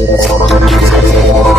ちょっと。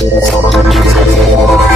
できるかな?